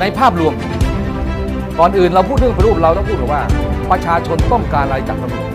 ในภาพรวม ก่อนอื่นเราพูดเรื่องปฏิรูปเราต้องพูดว่า ประชาชนต้องการอะไรจากตำรวจ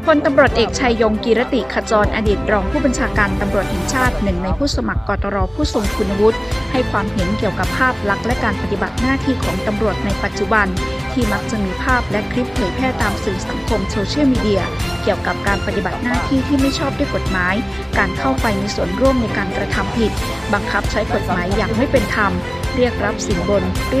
พลตำรวจเอกชัยยงกีรติขจรอดีตรองผู้บัญชาการตำรวจแห่งชาติหนึ่งในผู้สมัครกตรผู้ทรงคุณวุฒิให้ความเห็นเกี่ยวกับภาพลักษณ์และการปฏิบัติหน้าที่ของตำรวจในปัจจุบัน ที่มักจะมีภาพและคลิปเผยแพร่ตามสื่อสังคมโซเชียลมีเดีย เกี่ยวกับการปฏิบัติหน้าที่ที่ไม่ชอบด้วยกฎหมาย การเข้าไปมีส่วนร่วมในการกระทำผิด บังคับใช้กฎหมายอย่างไม่เป็นธรรม เรียกรับสินบนรี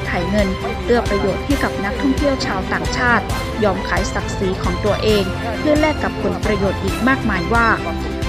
ดไถเงินเพื่อประโยชน์ให้กับนักท่องเที่ยวชาวต่างชาติ ยอมขายศักดิ์ศรีของตัวเอง เพื่อแลกกับผลประโยชน์อีกมากมายว่า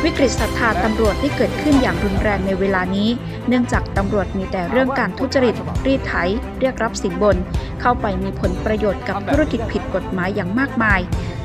วิกฤตศรัทธาตำรวจที่เกิดขึ้นอย่างรุนแรงในเวลานี้ เนื่องจากตำรวจมีแต่เรื่องการทุจริต รีดไถ เรียกรับสินบน เข้าไปมีผลประโยชน์กับธุรกิจผิดกฎหมายอย่างมากมาย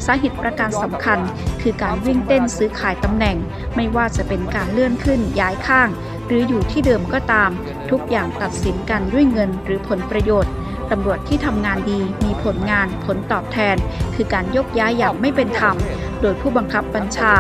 สาเหตุประการสำคัญ คือการวิ่งเต้นซื้อขายตำแหน่ง ไม่ว่าจะเป็นการเลื่อนขึ้นย้ายข้าง หรืออยู่ที่เดิมก็ตาม ทุกอย่างตัดสินกันด้วยเงินหรือผลประโยชน์ตำรวจที่ทำงานดีมีผลงานผลตอบแทน คือการยกย้ายอย่างไม่เป็นธรรม โดยผู้บังคับบัญชา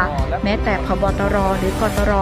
แม้แต่พบตรหรือกตร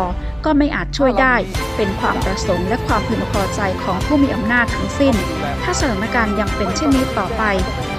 ก็ไม่อาจช่วยได้ เป็นความประสงค์และความพึงพอใจของผู้มีอำนาจทั้งสิ้น ถ้าสถานการณ์ยังเป็นเช่นนี้ต่อไป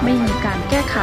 ไม่มีการแก้ไข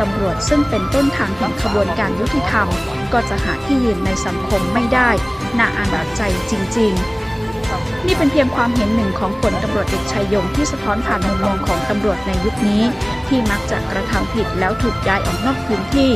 ตำรวจซึ่งเป็นต้นทางแห่งขบวนการยุติธรรม ก็จะหาที่ยืนในสังคมไม่ได้น่าอาณาจใจจริง ๆนี่เป็นเพียงความเห็นหนึ่งของผลตำรวจเอกชัยยงที่สะท้อนผ่านมุมมองของตำรวจในยุคนี้ ที่มักจะกระทำผิดแล้วถูกย้ายออกนอกพื้นที่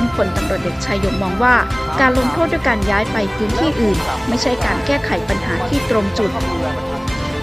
ซึ่งพลตำรวจเอกชัยยงมองว่า การลงโทษด้วยการย้ายไปพื้นที่อื่น ไม่ใช่การแก้ไขปัญหาที่ตรงจุด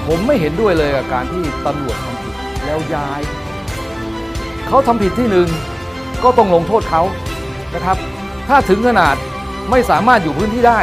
ผมไม่เห็นด้วยเลยกับการที่ตำรวจทำผิดแล้วย้าย เขาทำผิดที่หนึ่งก็ต้องลงโทษเขานะครับ ถ้าถึงขนาดไม่สามารถอยู่พื้นที่ได้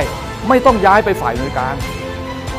ไม่ต้องย้ายไปฝ่ายหน่วยการ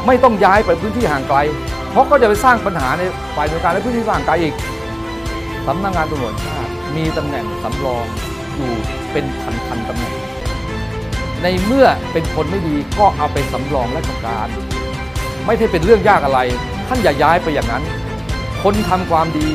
ไม่ต้องย้ายไปพื้นที่ห่างไกล เพราะก็จะไปสร้างปัญหาในฝ่ายหน่วยการและพื้นที่ห่างไกลอีกสำนักงานตำรวจชาติมีตำแหน่งสำรอง อยู่เป็นพันๆตำแหน่ง ในเมื่อเป็นคนไม่ดีก็เอาไปสำรองราชการ ไม่ใช่เป็นเรื่องยากอะไร ท่านอย่าย้ายไปอย่างนั้น คนทำความดี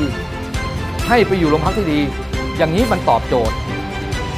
ให้ไปอยู่โรงพักที่ดี อย่างนี้มันตอบโจทย์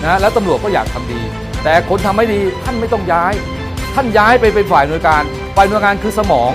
นะแล้วตำรวจก็อยากทำดี แต่คนทำไม่ดีท่านไม่ต้องย้าย ท่านย้ายไปเป็นฝ่ายหน่วยการฝ่ายหน่วยการคือสมอง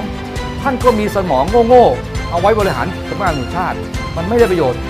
ท่านก็มีสมองโง่ๆเอาไว้บริหารสำนักงานตำรวจแห่งชาติ มันไม่ได้ประโยชน์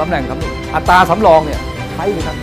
ตำแหน่งตำรวจอัตราสำรองเนี่ยใช้เลยครับ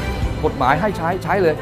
กฎหมายให้ใช้ใช้เลย